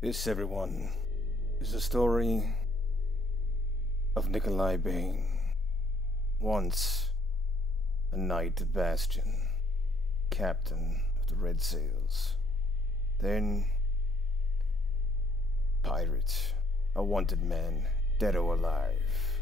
This, everyone, is the story of Nikolai Bayne. Once a knight of Bastion, captain of the Red Sails. Then, pirate, a wanted man, dead or alive.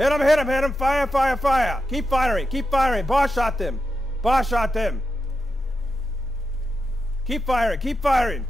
Hit him, hit him, hit him. Fire, fire, fire. Keep firing, keep firing. Boss shot them. Boss shot them. Keep firing, keep firing.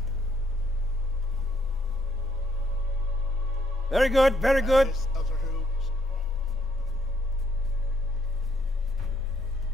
Very good, very good.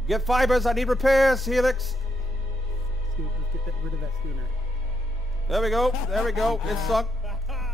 Get fibers, I need repairs, Helix. Let's get rid of that schooner. There we go, there we go. It's sunk.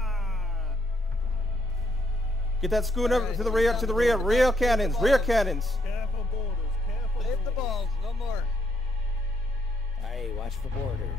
Get that schooner to the rear, to the rear. Rear cannons, rear cannons. Careful borders, careful Save the balls, no more. Hey, watch the border.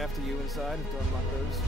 After you inside, to unlock those.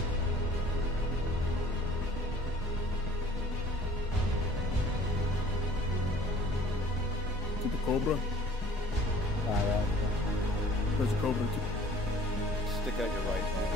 To the Cobra. Alright. There's a Cobra. too. Stick out your right hand.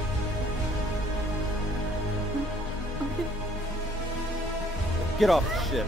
Get off the ship.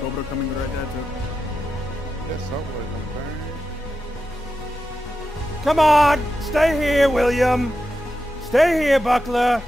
Cobra coming right at you. That subway gonna burn. Come on! Stay here, William! Stay here, Buckler!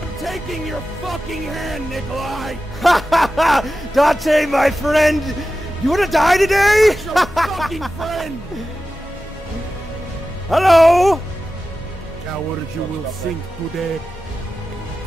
I'm taking your fucking hand, Nikolai! Dante, my friend! You wanna die today? Your fucking friend! Hello? Coward, you will sink today.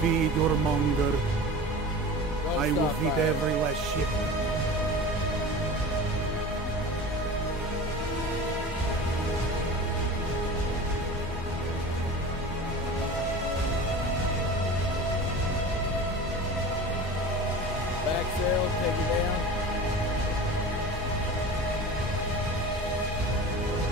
Feed your monger. I will feed every last ship. Take it down.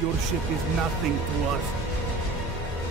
Your ship is nothing to us.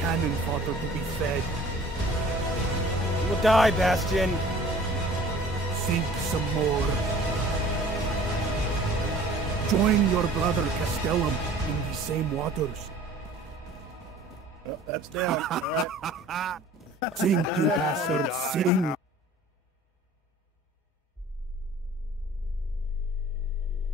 Cannon fodder to be fed. You will die, Bastion. Sink some more. Join your brother Castellum in the same waters. Oh, that's down. All right. Sing, you bastard, sing.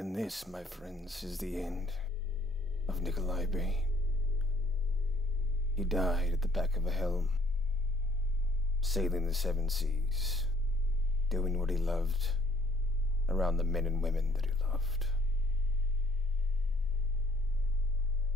And this, my friends, is the end of Nikolai Bayne. He died at the back of a helm, sailing the seven seas. doing what he loved around the men and women that he loved.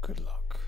Good luck.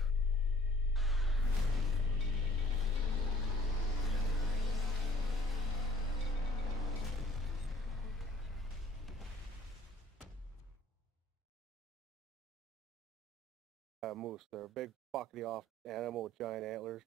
Uh, moose. They're a big fuckety off animal with giant antlers.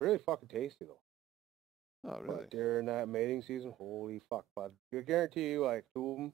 Really fucking tasty though. Oh, But really? during that mating season, holy fuck, bud! I guarantee you, like two of them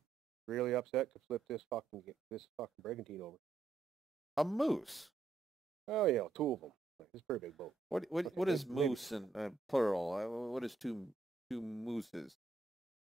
really upset could flip this fucking this fucking brigantine over. A moose. Oh yeah, two of them. It's a pretty big boat. What what Okay, what is moose in uh, plural? Uh, What is two two mooses?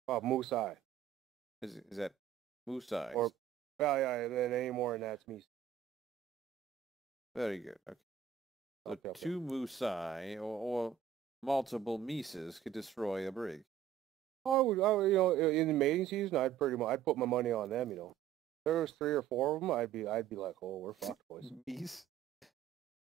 Oh, moose eye. Is is that moose eyes? Or yeah, yeah. And then any more than that's me. Very good. Okay. So Okay, two moose eye or, or multiple mises could destroy a brig. I would, I would, you know, in the mating season, I'd pretty much, I'd put my money on them. You know, if there was three or four of them, I'd be, I'd be like, oh, we're fucked, boys. Mise.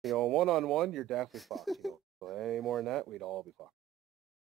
You know, one on one, you're definitely fucked. You know, but any more than that, we'd all be fucked.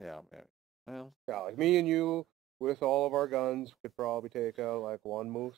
Yeah, yeah. Well, Yeah, like me and you, with all of our guns, could probably take out like one moose.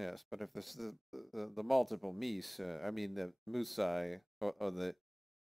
Yes, but if this the the, the multiple mise, uh, I mean the musai or, or the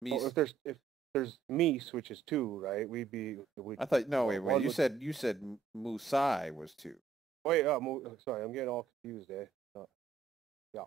Well, mise. if there's if there's meese, which is two, right? We'd be. We'd, I thought no wait wait you was- said you said musai was two. Wait, uh, mo- sorry, I'm getting all confused, eh? Uh, yeah,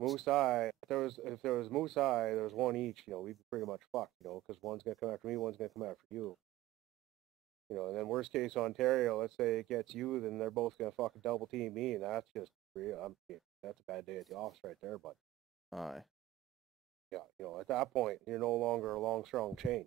musai. If there was if there was musai, there was one each. You know, we'd be pretty much fucked. You know, because one's gonna come after me, one's gonna come after you. You know, and then worst case Ontario, let's say it gets you, then they're both gonna fucking double team me, and that's just real. I'm, that's a bad day at the office right there. But Aye. yeah, you know, at that point, you're no longer a long, strong chain.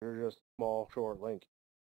You're just small, short link.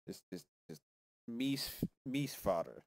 Just just just mise mise fodder.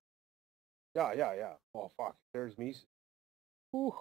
Yeah, yeah, yeah. Oh fuck, there's meese. Whew.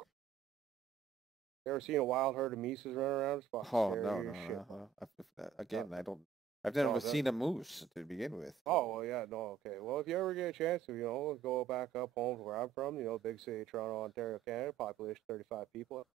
You ever seen a wild herd of meeses run around? Fucking Oh no no, shit. no, no. I- that- Again, I don't. I've never seen a moose to begin with. Oh well, yeah, no, okay. Well, if you ever get a chance to, you know, go back up home to where I'm from, you know, big city, Toronto, Ontario, Canada, population 35 people.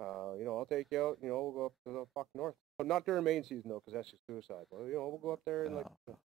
Uh, you know, I'll take you out. You know, we'll go up to the fuck north. But not during main season though, because that's just suicide. But you know, we'll go up there and like No.